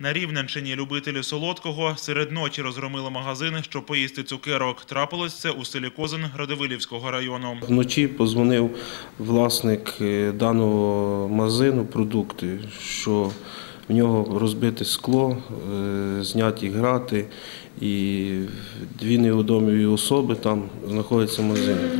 На Рівненщині любителі солодкого серед ночі розгромили магазин, щоб поїсти цукерок. Трапилось це у селі Козин Радивилівського району. Вночі позвонив власник е, даного магазину продукти, що в нього розбите скло, е, зняті грати, і дві невідомі особи там знаходяться в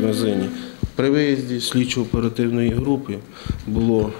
магазині. При виїзді слідчо-оперативної групи було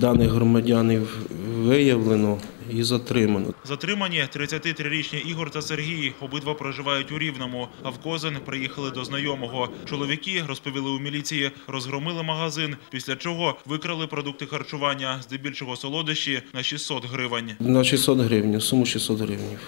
даних громадянів виявлено і затримано. Затримані 33-річні Ігор та Сергій. Обидва проживають у Рівному. А в Козин приїхали до знайомого. Чоловіки розповіли у міліції, розгромили магазин, після чого викрали продукти харчування, здебільшого солодощі на 600 гривень. На 600 гривень, суму 600 гривень.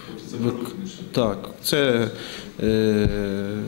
Так, це е,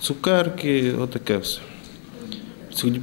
цукерки, отаке все.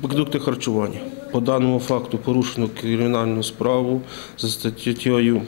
Продукти харчування. По даному факту порушено кримінальну справу за статтею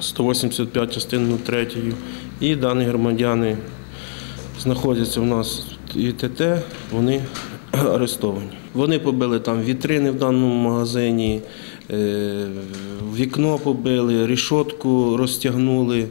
185 частиною 3. І дані громадяни знаходяться в нас в ІТТ, вони арестовані. Вони побили там вітрини в даному магазині, е, вікно побили, рішотку розтягнули.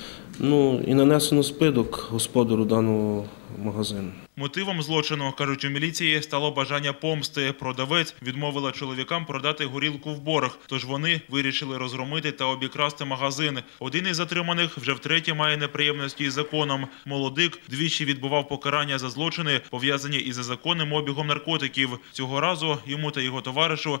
Ну і нанесено спидок господару даного магазину. Мотивом злочину, кажуть у міліції, стало бажання помсти. Продавець відмовила чоловікам продати горілку в борг, тож вони вирішили розгромити та обікрасти магазин. Один із затриманих вже втретє має неприємності із законом. Молодик двічі відбував покарання за злочини, пов'язані із незаконним обігом наркотиків. Цього разу йому та його товаришу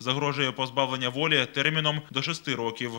загрожує позбавлення волі терміном до шести років.